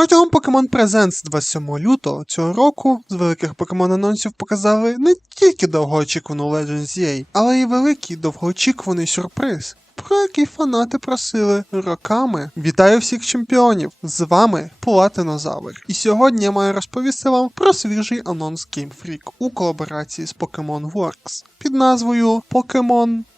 Протягом Pokemon Presents 27 лютого цього року з великих Pokemon анонсів показали не тільки довгоочікувану Legends EA, але й великий довгоочікуваний сюрприз. Про який фанати просили роками. Вітаю всіх чемпіонів! З вами Платинозавр. І сьогодні я маю розповісти вам про свіжий анонс Game Freak у колаборації з Pokemon Works під назвою Pokemon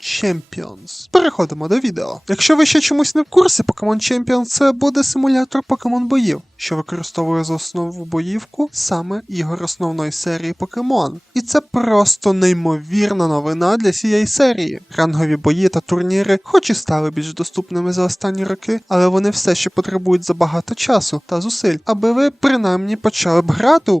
Champions. Переходимо до відео. Якщо ви ще чомусь не в курсі, Pokemon Champions це буде симулятор Pokemon боїв, що використовує за основу боївку саме ігор основної серії Pokemon. І це просто неймовірна новина для цієї серії. Рангові бої та турніри, хоч і стали більш доступними за останні роки, але вони все ще потребують забагато часу та зусиль, аби ви принаймні почали б грати у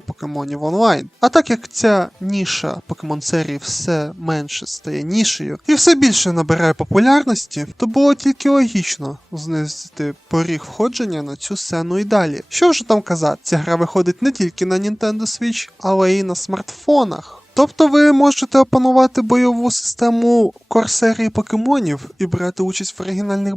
покемонів онлайн. А так як ця ніша Pokemon серії все менше стає нішею і все більше набирає популярності, то було тільки логічно знизити поріг входження на цю сцену і далі. Що вже там казати, ця гра виходить не тільки на Nintendo Switch, але й на смартфонах. Тобто ви можете опанувати бойову систему корсерії покемонів і брати участь в оригінальних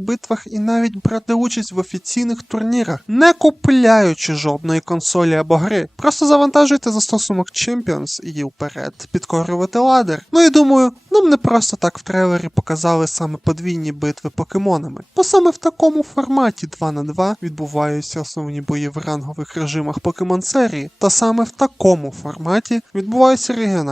битвах, і навіть брати участь в офіційних турнірах, не купляючи жодної консолі або гри. Просто завантажуйте застосунок Champions і вперед підкорювати ладер. Ну і думаю, нам не просто так в трейлері показали саме подвійні битви покемонами, бо саме в такому форматі 2 на 2 відбуваються основні бої в рангових режимах покемон серії, та саме в такому форматі відбуваються регіональні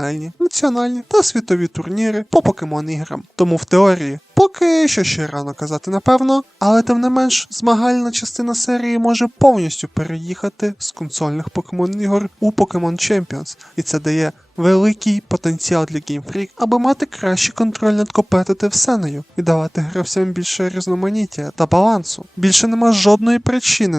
регіональні, національні та світові турніри по покемон іграм. Тому в теорії поки що ще рано казати напевно, але тим не менш змагальна частина серії може повністю переїхати з консольних покемон ігор у Pokemon Champions, і це дає великий потенціал для Game Freak, аби мати кращий контроль над компетитив сценою і давати гравцям більше різноманіття та балансу. Більше нема жодної причини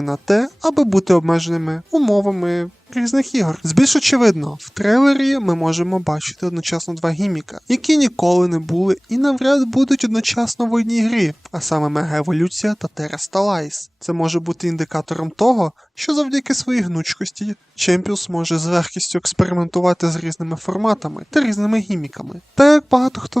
на те, аби бути обмеженими умовами різних ігор. З більш очевидно, в трейлері ми можемо бачити одночасно два гіміка, які ніколи не були і навряд будуть одночасно в одній грі, а саме Мега Еволюція та Тересталайс. Це може бути індикатором того, що завдяки своїй гнучкості Чемпіус може з легкістю експериментувати з різними форматами та різними гіміками. Та як багато хто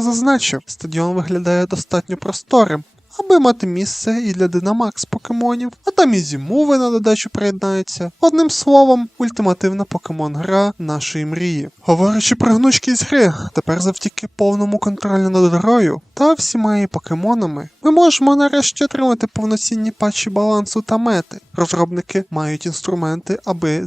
зазначив, стадіон виглядає достатньо просторим, аби мати місце і для Динамакс покемонів, а там і зімови на додачу приєднаються. Одним словом, ультимативна покемон-гра нашої мрії. Говорячи про гнучкість гри, тепер завдяки повному контролю над грою та всіма її покемонами, ми можемо нарешті отримати повноцінні патчі балансу та мети. Розробники мають інструменти, аби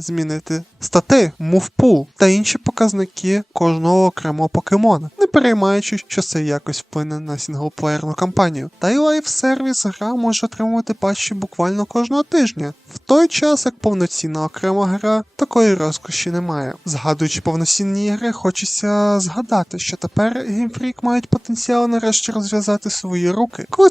змінити стати, мувпул та інші показники кожного окремого покемона, не переймаючи, що це якось вплине на сінглплеєрну кампанію. Та й лайф-сервіс гра може отримувати патчі буквально кожного тижня, в той час як повноцінна окрема гра такої розкоші немає. Згадуючи повноцінні ігри, хочеться згадати, що тепер Freak мають потенціал нарешті розв'язати свої руки, коли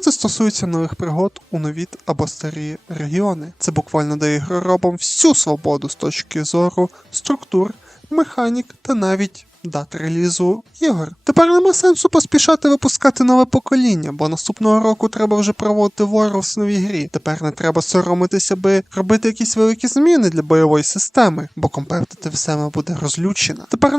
це стосується нових пригод у нові або старі регіони. Це буквально дає ігроробам всю свободу з точки зору структур, механік та навіть дат релізу ігор. Тепер нема сенсу поспішати випускати нове покоління, бо наступного року треба вже проводити в новій грі. Тепер не треба соромитися, аби робити якісь великі зміни для бойової системи, бо компетитив саме буде розлючена. Тепер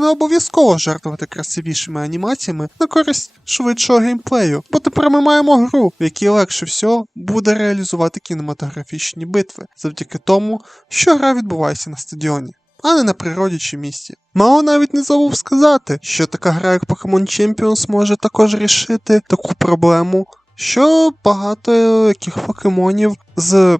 не обов'язково жертвувати красивішими анімаціями на користь швидшого геймплею, бо тепер ми маємо гру, в якій легше всього буде реалізувати кінематографічні битви, завдяки тому, що гра відбувається на стадіоні а не на природі чи місті. Мало навіть не забув сказати, що така гра, як Pokemon Champions, може також рішити таку проблему, що багато яких покемонів з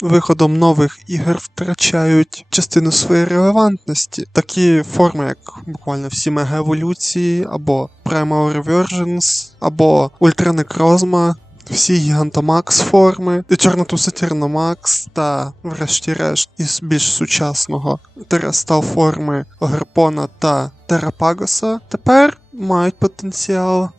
виходом нових ігор втрачають частину своєї релевантності. Такі форми, як буквально всі мега-еволюції, або Primal Reversions, або Ультранекрозма, всі Гігантомакс форми, Чорнотуса Терномакс та, врешті-решт, із більш сучасного Терастал форми Гарпона та Терапагоса тепер мають потенціал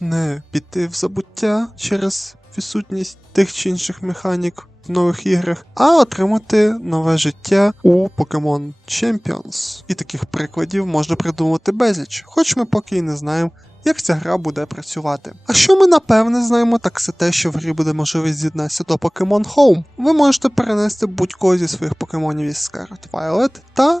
не піти в забуття через відсутність тих чи інших механік. В нових іграх, а отримати нове життя у Pokemon Champions. І таких прикладів можна придумати безліч, хоч ми поки й не знаємо, як ця гра буде працювати. А що ми напевне знаємо, так це те, що в грі буде можливість з'єднатися до Pokemon Home. Ви можете перенести будь-кого зі своїх покемонів із Scarlet Violet та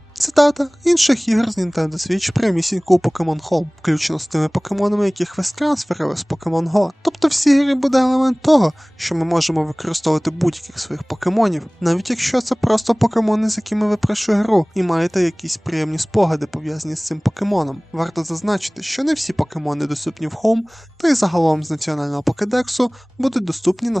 Цитата інших ігор з Nintendo Switch прямісінько у Pokemon Home, включно з тими покемонами, яких ви трансферили з Pokemon Go. Тобто в цій грі буде елемент того, що ми можемо використовувати будь-яких своїх покемонів, навіть якщо це просто покемони, з якими ви пройшли гру, і маєте якісь приємні спогади пов'язані з цим покемоном. Варто зазначити, що не всі покемони доступні в Home, та й загалом з національного покедексу будуть доступні на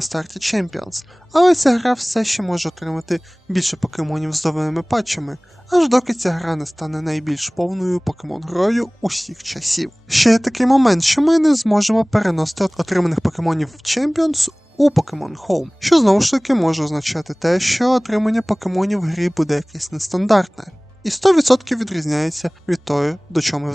старті Champions, але ця гра все ще може отримати більше покемонів з новими патчами, аж доки ця гра не стане найбільш повною покемон-грою усіх часів. Ще є такий момент, що ми не зможемо переносити отриманих покемонів в Champions у Pokemon Home, що знову ж таки може означати те, що отримання покемонів в грі буде якесь нестандартне. І 100% відрізняється від того, до чого ми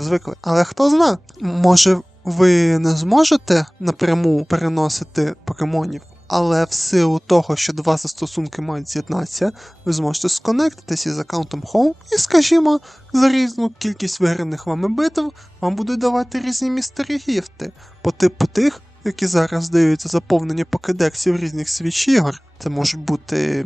звикли. Але хто зна, може ви не зможете напряму переносити покемонів, але в силу того, що два застосунки мають з'єднатися, ви зможете сконектитися із аккаунтом Home і, скажімо, за різну кількість виграних вами битв вам будуть давати різні містері гіфти по типу тих, які зараз здаються заповнення покедексів різних свіч ігор. Це можуть бути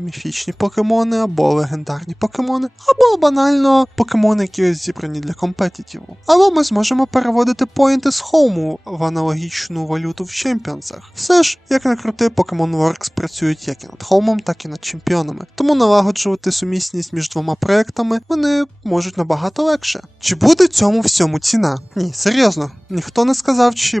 міфічні покемони або легендарні покемони, або банально покемони, які зібрані для компетітіву. Або ми зможемо переводити поінти з хоуму в аналогічну валюту в чемпіонсах. Все ж, як не крути, Pokemon Works працюють як і над хоумом, так і над чемпіонами. Тому налагоджувати сумісність між двома проектами вони можуть набагато легше. Чи буде цьому всьому ціна? Ні, серйозно, ніхто не сказав, чи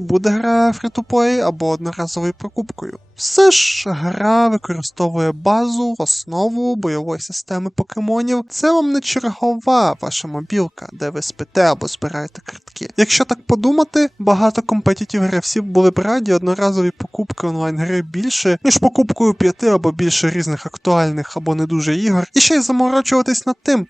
буде гра фрі-то-плей або одноразовою покупкою. Все ж гра використовує базу, основу бойової системи покемонів. Це вам не чергова ваша мобілка, де ви спите або збираєте картки. Якщо так подумати, багато компетітів гравців були б раді одноразові покупки онлайн-гри більше, ніж покупкою п'яти або більше різних актуальних або не дуже ігор, і ще й заморочуватись над тим,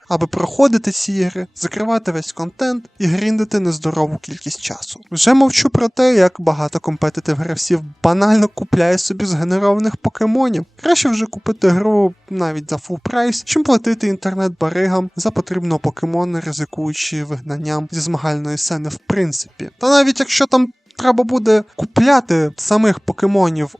аби проходити ці ігри, закривати весь контент і гріндити нездорову кількість часу. Вже мовчу про те, як багато компетитив гравців банально купляє собі згенерованих покемонів. Краще вже купити гру навіть за фул прайс, чим платити інтернет-баригам за потрібного покемона, ризикуючи вигнанням зі змагальної сцени в принципі. Та навіть якщо там треба буде купляти самих покемонів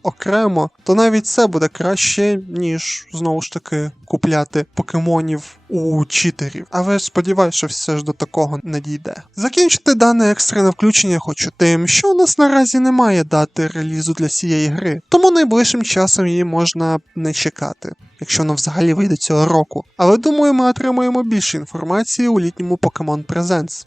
окремо, то навіть це буде краще, ніж знову ж таки купляти покемонів у читерів. Але сподіваюся, що все ж до такого не дійде. Закінчити дане екстрене включення хочу тим, що у нас наразі немає дати релізу для цієї гри, тому найближчим часом її можна не чекати. Якщо воно взагалі вийде цього року. Але думаю, ми отримаємо більше інформації у літньому Pokemon Presents,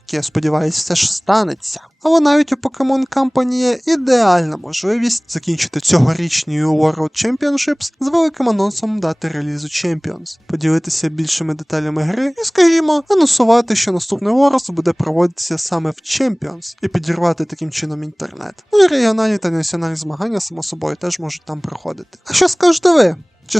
який, я сподіваюся, все ж станеться. Але навіть у Pokemon Company є ідеальна можливість закінчити цьогорічні World Championships з великим анонсом дати релізу Champions, поділитися більшими деталями гри і, скажімо, анонсувати, що наступний Worlds буде проводитися саме в Champions і підірвати таким чином інтернет. Ну і регіональні та національні змагання, само собою, теж можуть там проходити. А що скажете ви? Чи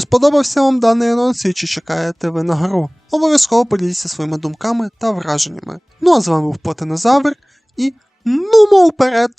сподобався вам даний анонс і чи чекаєте ви на гру? Обов'язково поділіться своїми думками та враженнями. Ну а з вами був Потинозавр і нумо вперед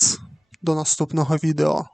до наступного відео.